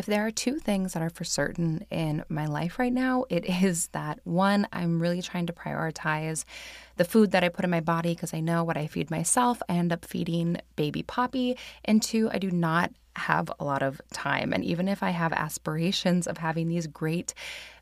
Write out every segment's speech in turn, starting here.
If there are two things that are for certain in my life right now, it is that one, I'm really trying to prioritize the food that I put in my body because I know what I feed myself, I end up feeding baby Poppy. And two, I do not have a lot of time. And even if I have aspirations of having these great,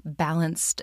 balanced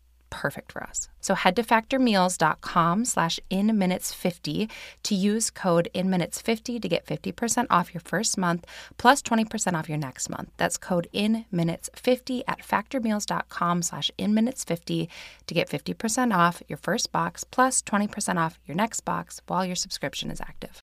perfect for us. So head to factormeals.com slash in minutes 50 to use code in minutes 50 to get 50% off your first month plus 20% off your next month. That's code in minutes 50 at factormeals.com slash in minutes 50 to get 50% off your first box plus 20% off your next box while your subscription is active.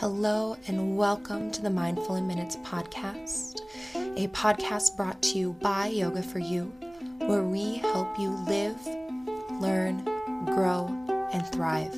Hello and welcome to the Mindful in Minutes podcast a podcast brought to you by Yoga for You, where we help you live, learn, grow, and thrive.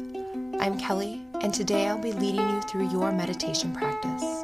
I'm Kelly, and today I'll be leading you through your meditation practice.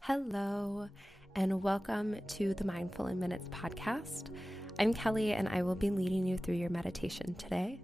Hello, and welcome to the Mindful in Minutes podcast. I'm Kelly, and I will be leading you through your meditation today.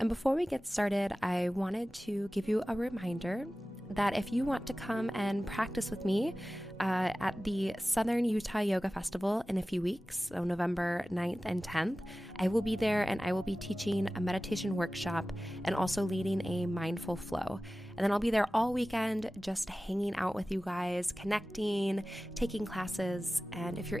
And before we get started, I wanted to give you a reminder that if you want to come and practice with me uh, at the Southern Utah Yoga Festival in a few weeks, so November 9th and 10th, I will be there and I will be teaching a meditation workshop and also leading a mindful flow. And then I'll be there all weekend just hanging out with you guys, connecting, taking classes. And if you're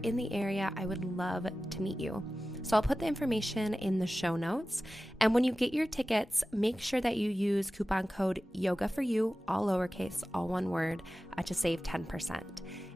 in the area, I would love to meet you. So I'll put the information in the show notes. And when you get your tickets, make sure that you use coupon code YOGA for you, all lowercase, all one word, uh, to save 10%.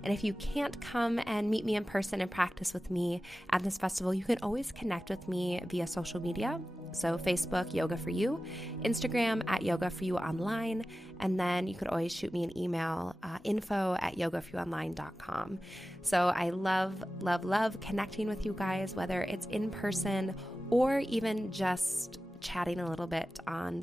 And if you can't come and meet me in person and practice with me at this festival, you can always connect with me via social media. So, Facebook, Yoga for You, Instagram at Yoga for You Online, and then you could always shoot me an email, uh, info at yogaforyouonline.com. So, I love, love, love connecting with you guys, whether it's in person or even just chatting a little bit on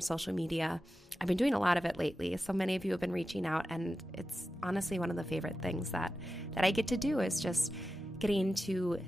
social media. I've been doing a lot of it lately. So many of you have been reaching out, and it's honestly one of the favorite things that that I get to do is just getting to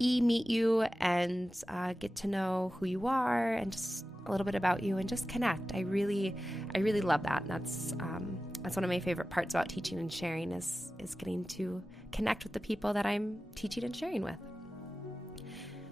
e meet you and uh, get to know who you are and just a little bit about you and just connect. I really, I really love that. And that's um, that's one of my favorite parts about teaching and sharing is is getting to connect with the people that I'm teaching and sharing with.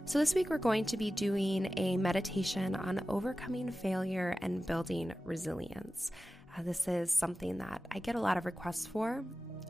So, this week we're going to be doing a meditation on overcoming failure and building resilience. Uh, this is something that I get a lot of requests for.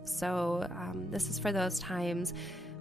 So, um, this is for those times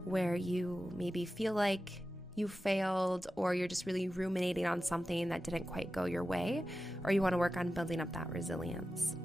where you maybe feel like you failed or you're just really ruminating on something that didn't quite go your way, or you want to work on building up that resilience.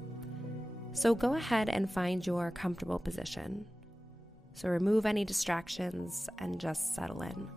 So, go ahead and find your comfortable position. So, remove any distractions and just settle in.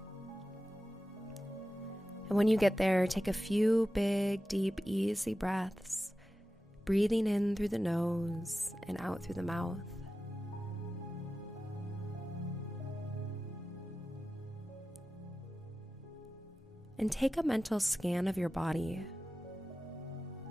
And when you get there, take a few big, deep, easy breaths, breathing in through the nose and out through the mouth. And take a mental scan of your body.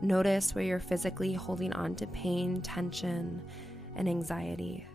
Notice where you're physically holding on to pain, tension, and anxiety.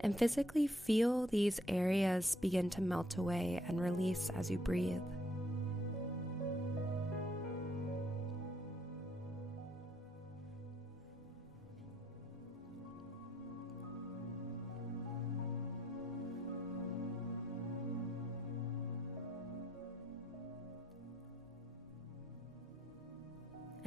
And physically feel these areas begin to melt away and release as you breathe.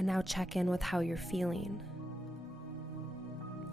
Now check in with how you're feeling.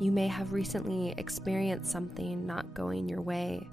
You may have recently experienced something not going your way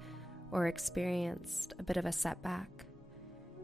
or experienced a bit of a setback.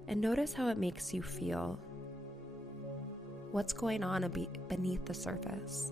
And notice how it makes you feel. What's going on beneath the surface?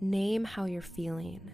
Name how you're feeling.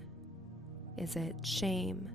Is it shame?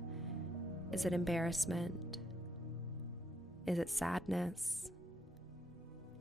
Is it embarrassment? Is it sadness?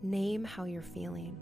Name how you're feeling.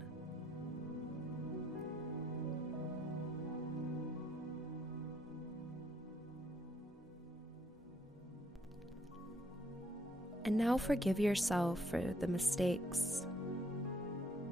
And now forgive yourself for the mistakes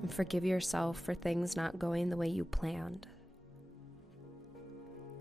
and forgive yourself for things not going the way you planned.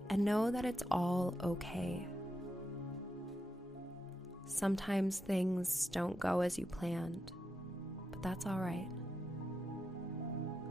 And know that it's all okay. Sometimes things don't go as you planned but that's all right.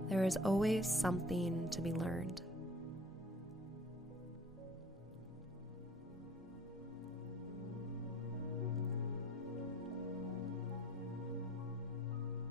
There is always something to be learned.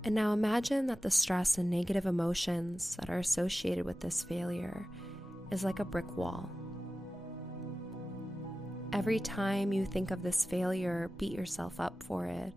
And now imagine that the stress and negative emotions that are associated with this failure is like a brick wall. Every time you think of this failure, beat yourself up for it,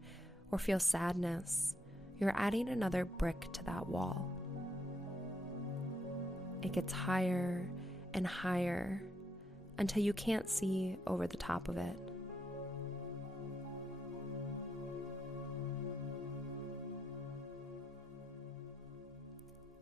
or feel sadness, you're adding another brick to that wall. It gets higher and higher until you can't see over the top of it.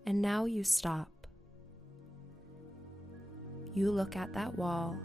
And now you stop. You look at that wall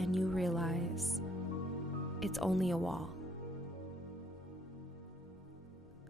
and you realize it's only a wall.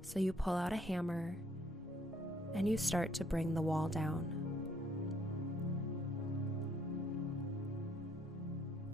So you pull out a hammer and you start to bring the wall down.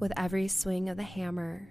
With every swing of the hammer,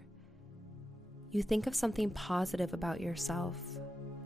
you think of something positive about yourself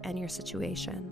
and your situation.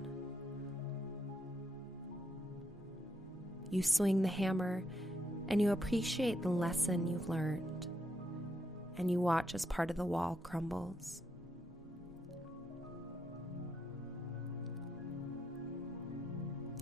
You swing the hammer and you appreciate the lesson you've learned, and you watch as part of the wall crumbles.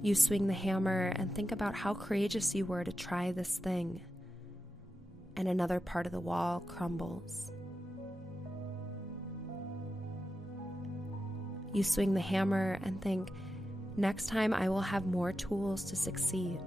You swing the hammer and think about how courageous you were to try this thing, and another part of the wall crumbles. You swing the hammer and think, next time I will have more tools to succeed.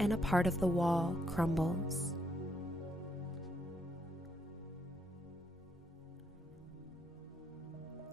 And a part of the wall crumbles.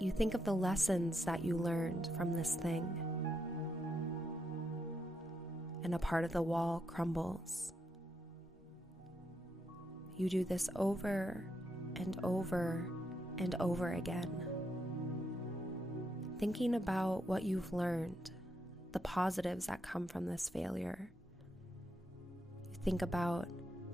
You think of the lessons that you learned from this thing and a part of the wall crumbles. You do this over and over and over again. Thinking about what you've learned, the positives that come from this failure. Think about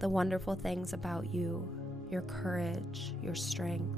the wonderful things about you, your courage, your strength,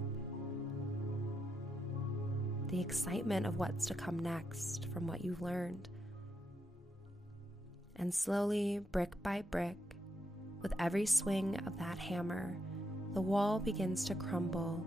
the excitement of what's to come next from what you've learned. And slowly, brick by brick, with every swing of that hammer, the wall begins to crumble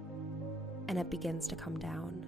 and it begins to come down.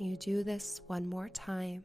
You do this one more time.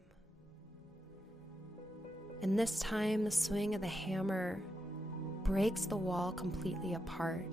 And this time, the swing of the hammer breaks the wall completely apart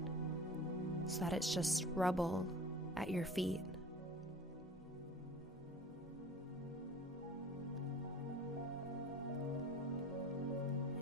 so that it's just rubble at your feet.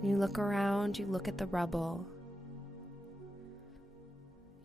And you look around, you look at the rubble,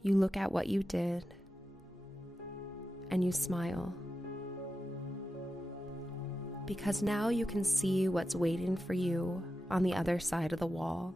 you look at what you did, and you smile because now you can see what's waiting for you on the other side of the wall.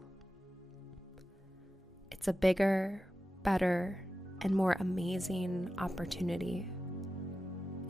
It's a bigger, better, and more amazing opportunity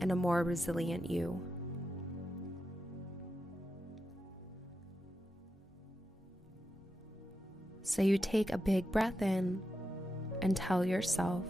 and a more resilient you. So you take a big breath in and tell yourself,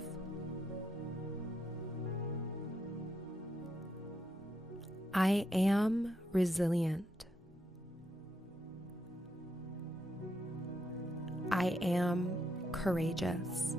I am resilient. I am courageous.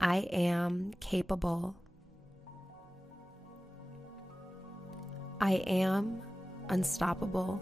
I am capable. I am unstoppable.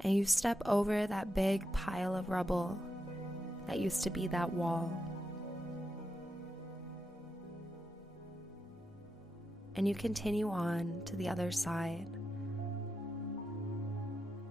And you step over that big pile of rubble that used to be that wall. And you continue on to the other side,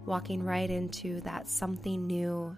walking right into that something new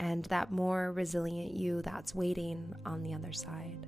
and that more resilient you that's waiting on the other side.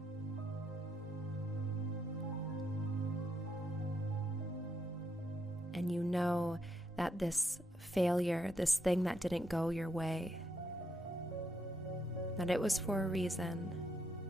And you know that this failure, this thing that didn't go your way, that it was for a reason,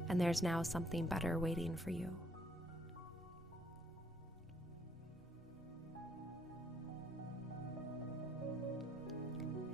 and there's now something better waiting for you.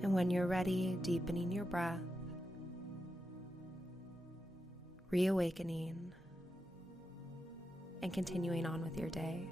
And when you're ready, deepening your breath, reawakening, and continuing on with your day.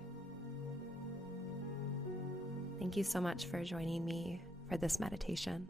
Thank you so much for joining me for this meditation.